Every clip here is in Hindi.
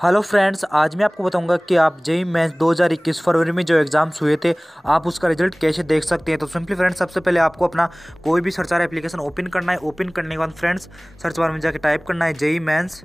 हेलो फ्रेंड्स, आज मैं आपको बताऊँगा कि आप जेई मैच 2021 फरवरी में जो एग्ज़ाम्स हुए थे, आप उसका रिज़ल्ट कैसे देख सकते हैं? तो सिंपली फ्रेंड्स, सबसे पहले आपको अपना कोई भी सर्च एप्लीकेशन ओपन करना है। ओपन करने के बाद फ्रेंड्स, सर्च बार में जाकर टाइप करना है जेई मैंस।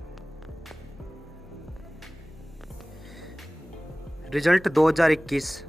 रिज़ल्ट 2021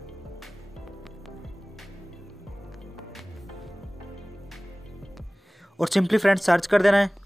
और सिंपली फ्रेंड्स, सर्च कर देना है।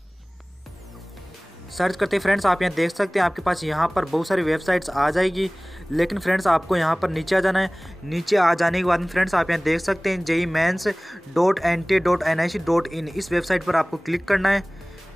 सर्च करते हैं फ्रेंड्स, आप यहाँ देख सकते हैं, आपके पास यहाँ पर बहुत सारी वेबसाइट्स आ जाएगी। लेकिन फ्रेंड्स, आपको यहाँ पर नीचे आ जाना है। नीचे आ जाने के बाद फ्रेंड्स, आप यहाँ देख सकते हैं JEE mains dot N T dot N I C dot in. इस वेबसाइट पर आपको क्लिक करना है।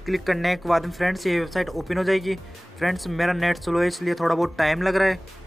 क्लिक करने के बाद फ्रेंड्स, ये वेबसाइट ओपन हो जाएगी। फ्रेंड्स, मेरा नेट स्लो है, इसलिए थोड़ा बहुत टाइम लग रहा है।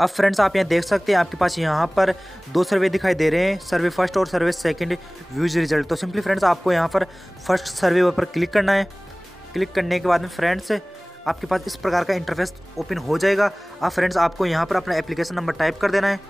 अब फ्रेंड्स, आप यहाँ देख सकते हैं, आपके पास यहाँ पर दो सर्वे दिखाई दे रहे हैं। सर्वे फ़र्स्ट और सर्वे सेकंड व्यूज़ रिज़ल्ट। तो सिंपली फ्रेंड्स, आपको यहाँ पर फ़र्स्ट सर्वे पर क्लिक करना है। क्लिक करने के बाद में फ्रेंड्स, आपके पास इस प्रकार का इंटरफेस ओपन हो जाएगा। अब फ्रेंड्स, आपको यहाँ पर अपना एप्लीकेशन नंबर टाइप कर देना है।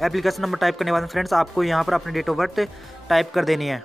एप्लीकेशन नंबर टाइप करने के बाद फ्रेंड्स, आपको यहाँ पर अपनी डेट ऑफ़ बर्थ टाइप कर देनी है।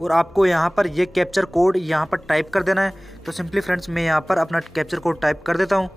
और आपको यहाँ पर ये कैप्चर कोड यहाँ पर टाइप कर देना है। तो सिंपली फ्रेंड्स, मैं यहाँ पर अपना कैप्चर कोड टाइप कर देता हूँ।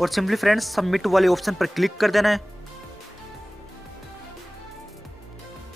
और सिंपली फ्रेंड्स सबमिट वाले ऑप्शन पर क्लिक कर देना है।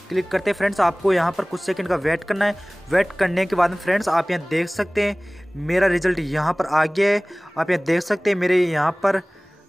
क्लिक करते हैं फ्रेंड्स आपको यहाँ पर कुछ सेकंड का वेट करना है। वेट करने के बाद में फ्रेंड्स आप यहाँ देख सकते हैं, मेरा रिज़ल्ट यहाँ पर आ गया है। आप यहाँ देख सकते हैं, मेरे यहाँ पर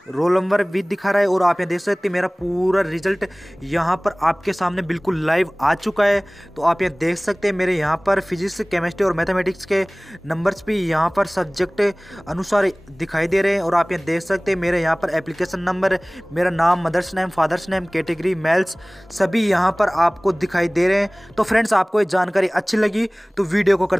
रोल नंबर भी दिखा रहा है और आप यहाँ देख सकते हैं, मेरा पूरा रिज़ल्ट यहाँ पर आपके सामने बिल्कुल लाइव आ चुका है। तो आप यहाँ देख सकते हैं, मेरे यहाँ पर फिजिक्स केमिस्ट्री और मैथमेटिक्स के नंबर्स भी यहाँ पर सब्जेक्ट अनुसार दिखाई दे रहे हैं। और आप यहाँ देख सकते हैं, मेरे यहाँ पर एप्लीकेशन नंबर मेरा नाम mother's name father's name category males सभी यहाँ पर आपको दिखाई दे रहे हैं। तो फ्रेंड्स आपको ये जानकारी अच्छी लगी तो वीडियो को कर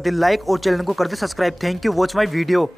दे लाइक और चैनल को कर दे subscribe thank you watch my video